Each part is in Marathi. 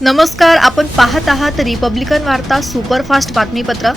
नमस्कार आपण पाहत आहात रिपब्लिकन वार्ता सुपरफास्ट बातमीपत्र.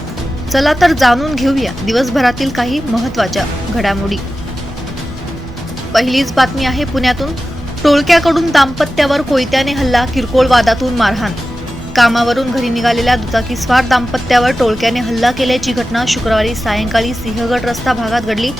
चला तर जाणून घेऊया दिवसभरातील काही महत्त्वाच्या घडामोडी. पहिलीच बातमी आहे पुण्यातून. टोळक्याकडून दाम्पत्यावर कोयत्याने हल्ला किरकोळ वादातून मारहाण. कामावरून घरी निघालेल्या दुचाकीस्वार दाम्पत्यावर टोळक्याने हल्ला केल्याची घटना शुक्रवारी सायंकाळी सिंहगड रस्ता भागात घडली.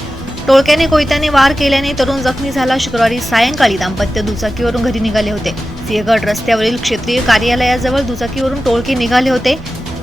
टोळक्याने कोयत्याने वार केल्याने तरुण जखमी झाला. शुक्रवारी सायंकाळी दाम्पत्य दुचाकीवरून घरी निघाले होते. सिंहगड रस्त्यावरील क्षेत्रीय कार्यालयाजवळ दुचाकीवरून टोळके निघाले होते.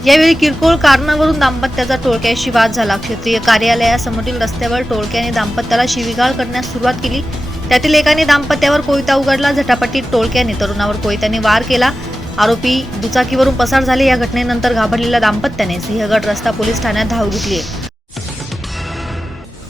यावेळी किरकोळ कारणावरून दाम्पत्याचा टोळक्याशी वाद झाला. क्षेत्रीय कार्यालयासमोरील रस्त्यावर टोळक्याने दाम्पत्याला शिवीगाळ करण्यास सुरुवात केली. त्यातील एकाने दाम्पत्यावर कोयता उघडला. झटापटीत टोळक्याने तरुणावर कोयत्याने वार केला. आरोपी दुचाकीवरून पसार झाले. या घटनेनंतर घाबरलेल्या दाम्पत्याने सिंहगड रस्ता पोलीस ठाण्यात धाव घेतली आहे.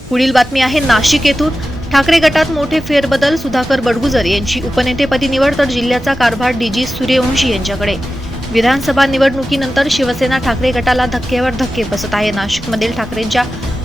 पुढील बातमी आहे नाशिक येथून. ठाकरे गटात मोठे फेरबदल सुधाकर बडगुजर यांची उपनेतेपदी निवड तर जिल्ह्याचा कारभार डीजी सूर्यवंशी यांच्याकडे. विधानसभा निवडणुकीनंतर शिवसेना ठाकरे गटाला धक्क्यावर धक्के बसत आहे. नाशिकमधील ठाकरेंच्या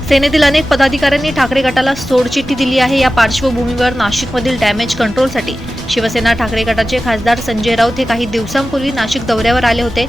सेनेतील अनेक पदाधिकाऱ्यांनी ठाकरे गटाला सोडचिठ्ठी दिली आहे. या पार्श्वभूमीवर नाशिकमधील डॅमेज कंट्रोलसाठी शिवसेना ठाकरे गटाचे खासदार संजय राऊत हे काही दिवसांपूर्वी नाशिक दौऱ्यावर आले होते.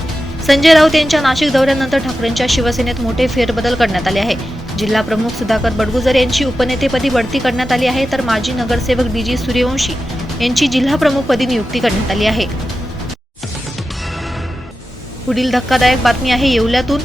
संजय राऊत यांच्या नाशिक दौऱ्यानंतर ठाकरेंच्या शिवसेनेत मोठे फेरबदल करण्यात आले आहे. जिल्हा प्रमुख सुधाकर बडगुजर यांची उपनेतेपदी बढती करण्यात आली आहे तर माजी नगरसेवक डीजी सूर्यवंशी यांची जिल्हा प्रमुखपदी नियुक्ती करण्यात आली आहे. पुढील धक्कादायक बातमी आहे येवल्यातून.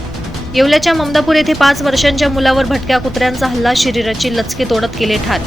येवल्याच्या ममदापूर येथे पाच वर्षांच्या मुलावर भटक्या कुत्र्यांचा हल्ला शरीराची लचके तोडत केले ठार.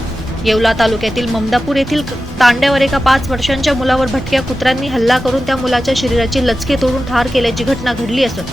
येवला तालुक्यातील ममदापूर येथील तांड्यावर एका पाच वर्षांच्या मुलावर भटक्या कुत्र्यांनी हल्ला करून त्या मुलाच्या शरीराची लचके तोडून ठार केल्याची घटना घडली असून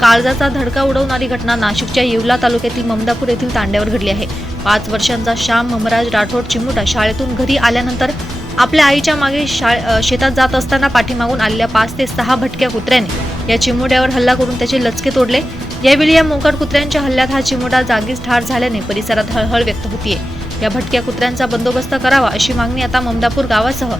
काळजाचा धडका उडवणारी घटना नाशिकच्या येवला तालुक्यातील ममदापूर येथील तांड्यावर घडली आहे. पाच वर्षांचा श्याम ममराज राठोड चिमुटा शाळेतून घरी आल्यानंतर आपल्या आईच्या मागे शेतात जात असताना पाठीमागून आलेल्या पाच ते सहा भटक्या कुत्र्याने या चिमुड्यावर हल्ला करून त्याचे लचके तोडले. यावेळी या मोकाट कुत्र्यांच्या हल्ल्यात हा चिमुडा जागीच ठार झाल्याने परिसरात हळहळ व्यक्त होतीये. या भटक्या कुत्र्यांचा बंदोबस्त करावा अशी मागणी आता ममदापूर गावासह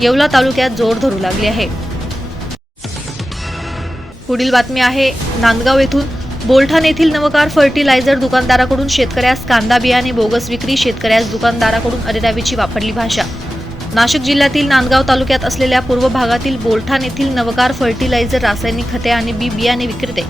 येवला तालुक्यात जोर धरू लागली आहे. पुढील बातमी आहे. नांदगाव येथून बोलठाण येथील नवकार फर्टिलायझर दुकानदाराकडून शेतकऱ्यास कांदा बियाणे बोगस विक्री शेतकऱ्यास दुकानदाराकडून अरेरावीची वापरली भाषा. नाशिक जिल्ह्यातील नांदगाव तालुक्यात असलेल्या पूर्व भागातील बोलठाण येथील नवकार फर्टिलायझर रासायनिक खते आणि बी बियाणे विक्रेते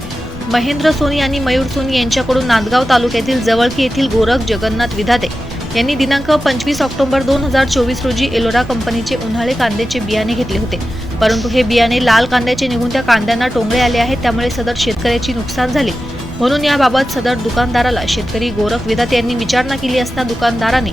महेंद्र सोनी आणि मयूर सोनी यांच्याकडून नांदगाव तालुक्यातील जवळकी येथील गोरख जगन्नाथ विधाते यांनी दिनांक पंचवीस ऑक्टोबर दोन हजार चोवीस रोजी एलोरा कंपनीचे उन्हाळे कांद्याचे बियाणे घेतले होते. परंतु हे बियाणे लाल कांद्याचे निघून त्या कांद्यांना टोंगळे आले आहेत त्यामुळे सदर शेतकऱ्याची नुकसान झाले. म्हणून याबाबत सदर दुकानदाराला शेतकरी गोरख विधाते यांनी विचारणा केली असता दुकानदाराने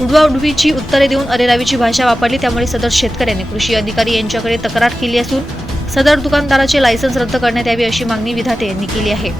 उडवाउडवीची उत्तरे देऊन अरेरावीची भाषा वापरली त्यामुळे सदर शेतकऱ्याने कृषी अधिकारी यांच्याकडे तक्रार केली असून सदर दुकानदाराचे लायसन्स रद्द करण्यात यावे अशी मागणी विधाते यांनी केली आहे.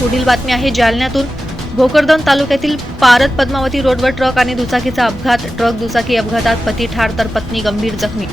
पुढील बातमी आहे जालन्यातून. भोकरदन तालुक्यातील पारत पद्मावती रोडवर ट्रक आणि दुचाकीचा अपघात. ट्रक दुचाकी अपघातात पती ठार तर पत्नी गंभीर जखमी.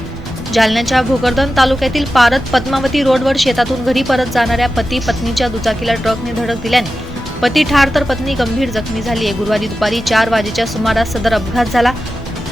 जालन्याच्या भोकरदन तालुक्यातील पारत पद्मावती रोडवर शेतातून घरी परत जाणाऱ्या पती पत्नीच्या दुचाकीला ट्रकने धडक दिल्याने पती ठार तर पत्नी गंभीर जखमी झाली. आहे गुरुवारी दुपारी चार वाजेच्या सुमारास सदर अपघात झाला.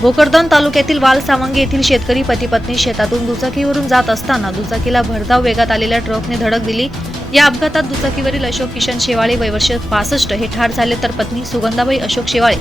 भोकरदन तालुक्यातील वाल सावंगी येथील शेतकरी पती पत्नी शेतातून दुचाकीवरून जात असताना दुचाकीला भरधाव वेगात आलेल्या ट्रकने धडक दिली. या अपघातात दुचाकीवरील अशोक किशन शेवाळे वयवर्ष पासष्ट हे ठार झाले तर पत्नी सुगंधाबाई अशोक शेवाळे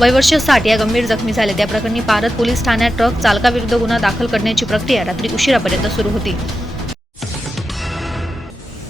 वयवर्ष साठ या गंभीर जखमी झाले. त्या प्रकरणी पारत पोलीस ठाण्यात ट्रक चालकाविरुद्ध गुन्हा दाखल करण्याची प्रक्रिया रात्री उशिरापर्यंत सुरू होती.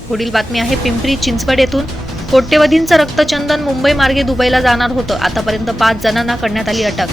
पुढील बातमी आहे पिंपरी चिंचवड येथून कोट्यवधींचं रक्तचंदन मुंबई मार्गे दुबईला जाणार होतं. आतापर्यंत पाच जणांना करण्यात आली अटक.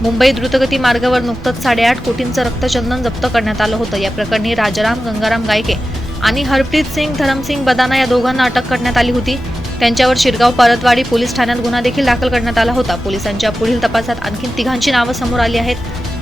मुंबई द्रुतगती मार्गावर नुकतंच साडेआठ कोटींचं रक्तचंदन जप्त करण्यात आलं होतं. या प्रकरणी राजाराम गंगाराम गायके आणि हरप्रीत सिंग धरमसिंग बदाना या दोघांना अटक करण्यात आली होती. त्यांच्यावर शिरगाव परतवाडी पोलीस ठाण्यात गुन्हा देखील दाखल करण्यात आला होता. पोलिसांच्या पुढील तपासात आणखी तिघांची नावं समोर आली आहेत.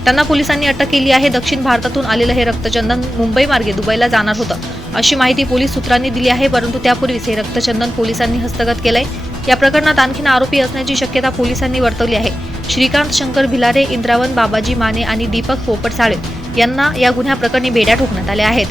त्यांना पोलिसांनी अटक केली आहे. दक्षिण भारतातून आलेलं हे रक्तचंदन मुंबई मार्गे दुबईला जाणार होतं. अशी माहिती पोलीस सूत्रांनी दिली आहे परंतु त्यापूर्वीच हे रक्तचंदन पोलिसांनी हस्तगत केलंय. या प्रकरणात आणखीन आरोपी असण्याची शक्यता पोलिसांनी वर्तवली आहे. श्रीकांत शंकर भिलारे इंद्रावन बाबाजी माने आणि दीपक पोपट साळे यांना या गुन्ह्याप्रकरणी बेड्या ठोकण्यात आल्या आहेत.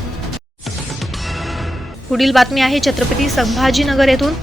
पुढील बातमी आहे छत्रपती संभाजीनगर येथून.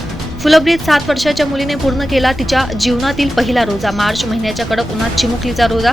फुलब्रीत सात वर्षाच्या मुलीने पूर्ण केला तिच्या जीवनातील पहिला रोजा. मार्च महिन्याच्या कडक उन्हात चिमुकलीचा रोजा.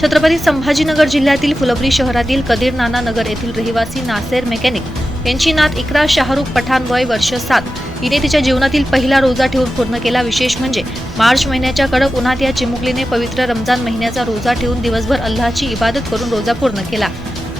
छत्रपती संभाजीनगर जिल्ह्यातील फुलब्री शहरातील कदीर नाना नगर येथील रहिवासी नासेर मेकॅनिक यांची नात इकरा शाहरुख पठाण वय वर्ष सात. हिने तिच्या जीवनातील पहिला रोजा ठेवून पूर्ण केला. विशेष म्हणजे मार्च महिन्याच्या कडक उन्हात या चिमुकलीने पवित्र रमजान महिन्याचा रोजा ठेवून दिवसभर अल्लाची इबादत करून रोजा पूर्ण केला.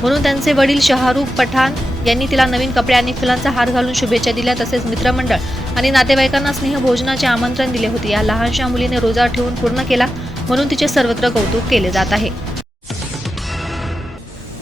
म्हणून त्यांचे वडील शहारुख पठाण यांनी तिला नवीन कपडे आणि फुलांचा हार घालून शुभेच्छा दिल्या तसेच मित्रमंडळ आणि नातेवाईकांना स्नेहभोजनाचे आमंत्रण दिले होते. या लहानशा मुलीने रोजा ठेवून पूर्ण केला म्हणून तिचे सर्वत्र कौतुक केले जात आहे.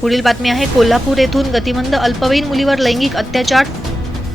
पुढील बातमी आहे कोल्हापूर येथून गतिमंद अल्पवयीन मुलीवर लैंगिक अत्याचार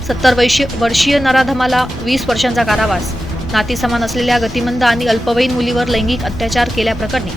सत्तर वर्षीय वर्षीय नराधमाला वीस वर्षांचा कारावास. नाती समान असलेल्या गतिमंद आणि अल्पवयीन मुलीवर लैंगिक अत्याचार केल्याप्रकरणी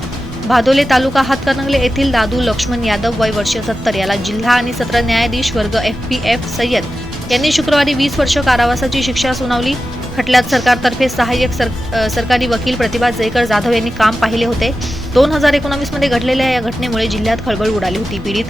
भादोले तालुका हातकणंगले येथील दादू लक्ष्मण यादव वय वर्ष सत्तर. याला जिल्हा आणि सत्र न्यायाधीश वर्ग एफ पी एफ सय्यद यांनी शुक्रवारी वीस वर्ष कारावासाची शिक्षा सुनावली. खटल्यात सरकारतर्फे सहाय्यक सर सरकारी वकील प्रतिभा जयकर जाधव यांनी काम पाहिले होते. दोन हजार एकोणावीसमध्ये घडलेल्या या घटनेमुळे जिल्ह्यात खळबळ उडाली होती. पीडित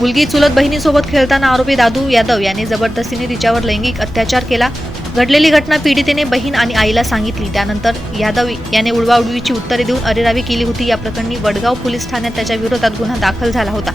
मुलगी चुलत बहिणीसोबत खेळताना आरोपी दादू यादव याने जबरदस्तीने तिच्यावर लैंगिक अत्याचार केला. घडलेली घटना पीडितेने बहीण आणि आईला सांगितली. त्यानंतर यादव याने उडवाउडवीची उत्तरे देऊन अरेरावी केली होती. या प्रकरणी वडगाव पोलीस ठाण्यात त्याच्या विरोधात गुन्हा दाखल झाला होता.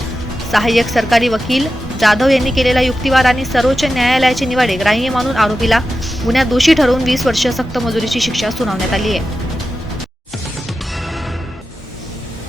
सहाय्यक सरकारी वकील जाधव यांनी केलेला युक्तिवाद आणि सर्वोच्च न्यायालयाचे निवाडे ग्राह्य मानून आरोपीला गुन्ह्यात दोषी ठरवून वीस वर्ष सक्त मजुरीची शिक्षा सुनावण्यात आली आहे.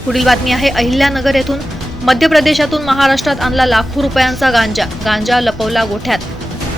पुढील बातमी आहे. अहिल्यानगर येथून मध्य प्रदेशातून महाराष्ट्रात आणला लाखो रुपयांचा गांजा. गांजा लपवला गोठ्यात.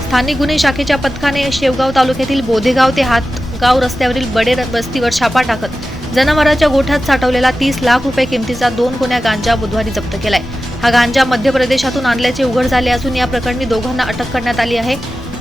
स्थानिक गुन्हे शाखेच्या पथकाने शेवगाव तालुक्यातील बोधेगाव ते हातगाव रस्त्यावरील बडे वस्तीवर छापा टाकत जनावरांच्या गोठ्यात साठवलेला तीस लाख रुपये किमतीचा दोन गुन्ह्या गांजा बुधवारी जप्त केलाय. हा गांजा मध्य प्रदेशातून आणल्याचे उघड झाले असून या प्रकरणी दोघांना अटक करण्यात आली आहे.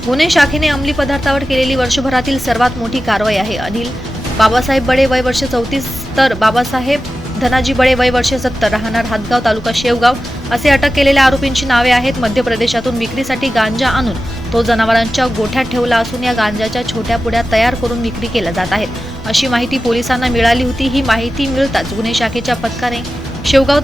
गुन्हे शाखेने अंमली पदार्थावर केलेली वर्षभरातील सर्वात मोठी कारवाई आहे. अनिल बाबासाहेब बडे वय वर्ष चौतीस तर बाबासाहेब धनाजी बळे वय वर्ष सत्तर. राहणार हातगाव तालुका शेवगाव. असे अटक केलेल्या आरोपींची नावे आहेत. मध्य प्रदेशातून विक्रीसाठी गांजा आणून तो जनावरांच्या गोठ्यात ठेवला असून या गांजाच्या छोट्या पुड्या तयार करून विक्री केल्या जात आहेत. अशी माहिती पोलिसांना मिळाली होती. ही माहिती मिळताच गुन्हे शाखेच्या पथकाने शेवगाव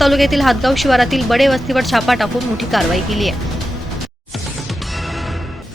तालुक्यातील हातगाव शिवारातील बडे वस्तीवर छापा टाकून मोठी कारवाई केली आहे.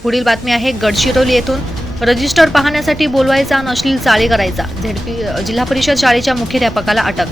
पुढील बातमी आहे. गडचिरोली येथून रजिस्टर पाहण्यासाठी बोलवायचा आणि अश्लील चाळे करायचा झेडपी जिल्हा परिषद शाळेच्या मुख्याध्यापकाला अटक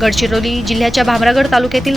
गडचिरोली जिल्ह्याच्या भामरागड तालुक्यातील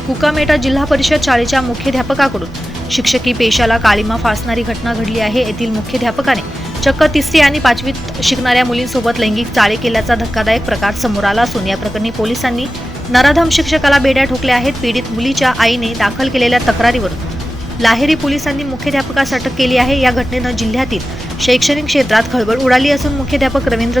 कुकामेटा जिल्हा परिषद शाळेच्या मुख्याध्यापकाकडून शिक्षकी पेशाला काळीमा फासणारी घटना घडली आहे. येथील मुख्याध्यापकाने चक्क तिसरी आणि पाचवीत शिकणाऱ्या मुलींसोबत लैंगिक चाळे केल्याचा धक्कादायक प्रकार समोर आला असून या प्रकरणी पोलिसांनी नराधम शिक्षकाला बेड्या ठोकल्या आहेत. पीडित मुलीच्या आईने दाखल केलेल्या तक्रारीवरून लाहेरी पोलिसांनी मुख्याध्यापकास अटक केली आहे. या घटनेनं जिल्ह्यातील शैक्षणिक क्षेत्रात खळबळ उडाली असून मुख्याध्यापक रवींद्र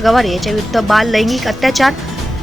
गवारे याच्याविरुद्ध बाल लैंगिक अत्याचार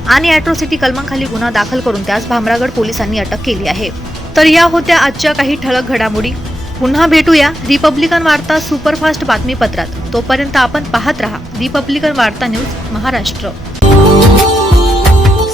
आणि अॅट्रॉसिटी कलमांखाली गुन्हा दाखल करून त्यास भामरागड पोलिसांनी अटक केली आहे. तर या होत्या आजच्या काही ठळक घडामोडी. पुन्हा भेटूया रिपब्लिकन वार्ता सुपरफास्ट बातमीपत्रात. तोपर्यंत आपण पाहत रहा रिपब्लिकन वार्ता news Maharashtra.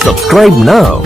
Subscribe now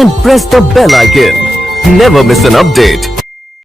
and press the bell icon never miss an update